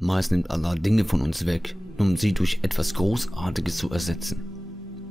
Meist nimmt Allah Dinge von uns weg, um sie durch etwas Großartiges zu ersetzen.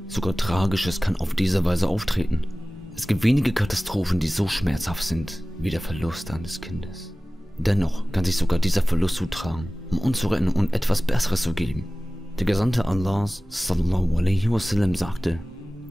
Sogar Tragisches kann auf diese Weise auftreten. Es gibt wenige Katastrophen, die so schmerzhaft sind wie der Verlust eines Kindes. Dennoch kann sich sogar dieser Verlust zutragen, um uns zu retten und etwas Besseres zu geben. Der Gesandte Allahs sallallahu wasallam sagte,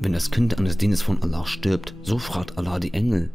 wenn das Kind eines Dieners von Allah stirbt, so fragt Allah die Engel.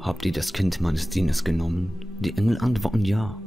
Habt ihr das Kind meines Dieners genommen? Die Engel antworten ja.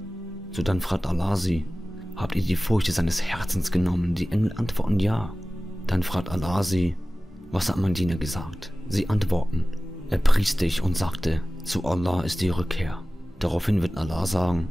So dann fragt Allah sie, habt ihr die Furcht seines Herzens genommen? Die Engel antworten ja. Dann fragt Allah sie, was hat mein Diener gesagt? Sie antworten, er pries dich und sagte, zu Allah ist die Rückkehr. Daraufhin wird Allah sagen,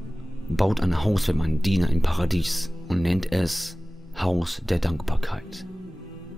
baut ein Haus für meinen Diener im Paradies und nennt es Haus der Dankbarkeit.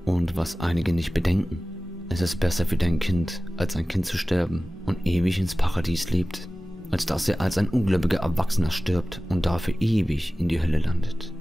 Und was einige nicht bedenken, es ist besser für dein Kind, als ein Kind zu sterben und ewig ins Paradies lebt, als dass er als ein ungläubiger Erwachsener stirbt und dafür ewig in die Hölle landet.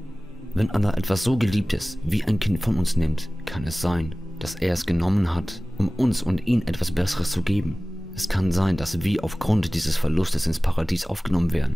Wenn Allah etwas so Geliebtes wie ein Kind von uns nimmt, kann es sein, dass er es genommen hat, um uns und ihn etwas Besseres zu geben. Es kann sein, dass wir aufgrund dieses Verlustes ins Paradies aufgenommen werden.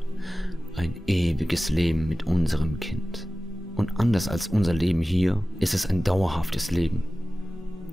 Ein ewiges Leben mit unserem Kind. Und anders als unser Leben hier, ist es ein dauerhaftes Leben,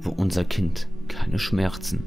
wo unser Kind keine Schmerzen,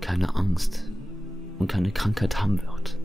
keine Angst, und keine Krankheit haben wird.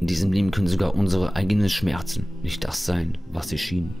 In diesem Leben können sogar unsere eigenen Schmerzen nicht das sein, was sie schienen.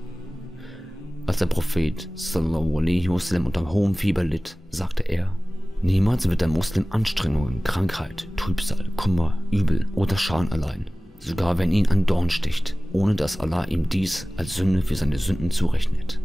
Als der Prophet sallallahu alaihi unter hohem Fieber litt, sagte er, Niemals wird der Muslim Anstrengungen, Krankheit, Trübsal, Kummer, Übel oder Schaden allein, sogar wenn ihn ein Dorn sticht, ohne dass Allah ihm dies als Sünde für seine Sünden zurechnet.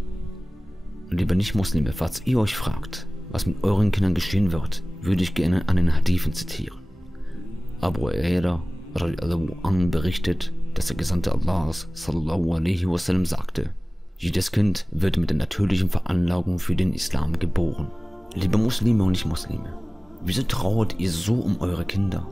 Und lieber Nicht-Muslime, falls ihr euch fragt, was mit euren Kindern geschehen wird, würde ich gerne einen Hadithen zitieren. Abu Huraira an berichtet, dass der Gesandte Allahs sallallahu wasallam sagte, jedes Kind wird mit der natürlichen Veranlagung für den Islam geboren. Liebe Muslime und Nicht-Muslime, wieso trauert ihr so um eure Kinder?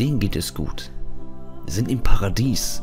Denen geht es gut. Sie sind im Paradies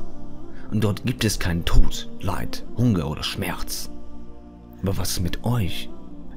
und dort gibt es keinen Tod, Leid, Hunger oder Schmerz. Aber was mit euch?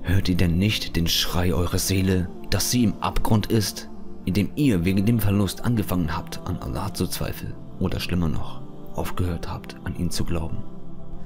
Hört ihr denn nicht den Schrei eurer Seele, dass sie im Abgrund ist? Indem ihr wegen dem Verlust angefangen habt, an Allah zu zweifeln oder schlimmer noch, aufgehört habt, an ihn zu glauben.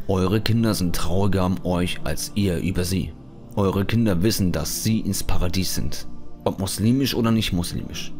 Eure Kinder sind trauriger um euch als ihr über sie. Eure Kinder wissen, dass sie ins Paradies sind, ob muslimisch oder nicht muslimisch.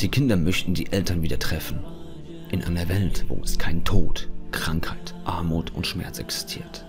Die Kinder möchten die Eltern wieder treffen. In einer Welt, wo es kein Tod, Krankheit, Armut und Schmerz existiert.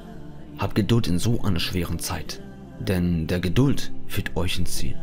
Habt Geduld in so einer schweren Zeit, denn der Geduld führt euch ins Ziel.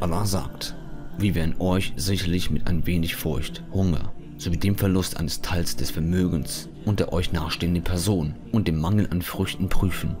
Allah sagt, wir werden euch sicherlich mit ein wenig Furcht, Hunger sowie dem Verlust eines Teils des Vermögens und der euch nahestehenden Person und dem Mangel an Früchten prüfen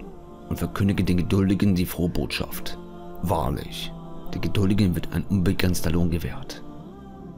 und verkündige den Geduldigen die frohe Botschaft. Wahrlich, der Geduldigen wird ein unbegrenzter Lohn gewährt.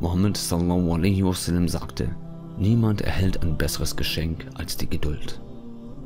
Muhammad sallallahu alaihi wasallam sagte, niemand erhält ein besseres Geschenk als die Geduld.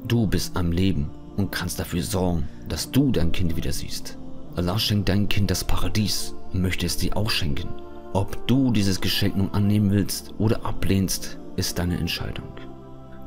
Du bist am Leben und kannst dafür sorgen, dass du dein Kind wieder siehst. Allah schenkt dein Kind das Paradies möchte es dir auch schenken. Ob du dieses Geschenk nun annehmen willst oder ablehnst, ist deine Entscheidung.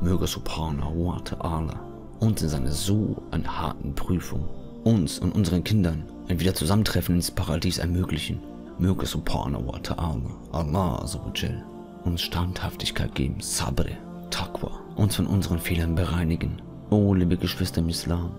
Möge Subhanahu wa ta'ala uns in seiner so einer harten Prüfung, uns und unseren Kindern ein Wiederzusammentreffen ins Paradies ermöglichen. Möge Subhanahu wa ta'ala, Allah Azawajal, uns Standhaftigkeit geben, Sabre, Taqwa, uns von unseren Fehlern bereinigen. Oh, liebe Geschwister im Islam,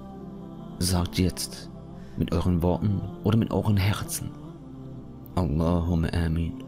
sagt jetzt mit euren Worten oder mit euren Herzen. Allahumma amin.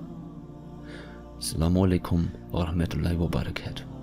Assalamu alaikum wa rahmatullahi wa barakatuh.